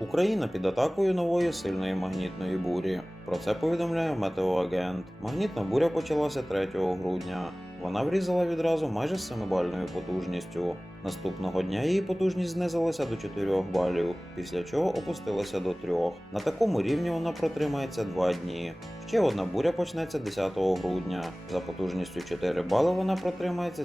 Україна під атакою нової сильної магнітної бурі. Про це повідомляє метеоагент. Магнітна буря почалася 3 грудня. Вона врізала відразу майже з 7-бальною потужністю. Наступного дня її потужність знизилася до 4 балів, після чого опустилася до 3. На такому рівні вона протримається 2 дні. Ще одна буря почнеться 10 грудня. За потужністю 4 бали вона протримається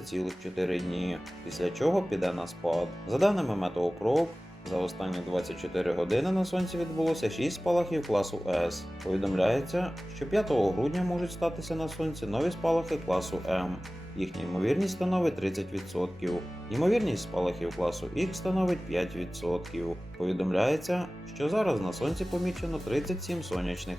цілих 4 дні, після чого піде на спад. За даними Метеопров, за останні 24 години на сонці відбулося 6 спалахів класу С. Повідомляється, що 5 грудня можуть статися на сонці нові спалахи класу М. Їхня ймовірність становить 30%. Ймовірність спалахів класу Х становить 5%. Повідомляється, що зараз на сонці помічено 37 сонячних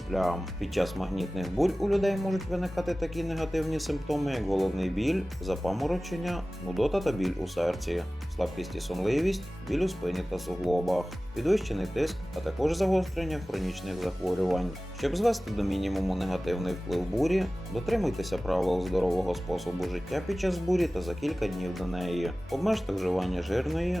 плям. Під час магнітних бурь у людей можуть виникати такі негативні симптоми, як головний біль, запаморочення, нудота та біль у серці, слабкість і сонливість, біль у спині та суглобах, підвищений тиск, а також загострення хронічних захворювань. Щоб звести до мінімуму негативний вплив бурі, дотримуйтеся правил здорового способу життя під час бурі та за кілька днів до неї. Обмежте вживання жирної,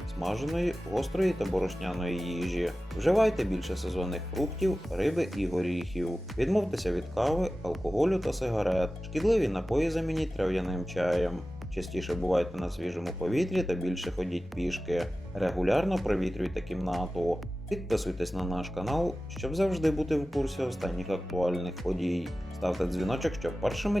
смаженої, гострої та борошняної їжі. Вживайте більше сезонних фруктів, риби і горіхів. Відмовтеся від кави, алкоголю та сигарет. Шкідливі напої замініть трав'яним чаєм. Частіше бувайте на свіжому повітрі та більше ходіть пішки. Регулярно провітрюйте кімнату. Підписуйтесь на наш канал, щоб завжди бути в курсі останніх актуальних подій. Ставте дзвіночок, щоб першими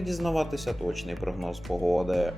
дізнаватися точний прогноз погоди.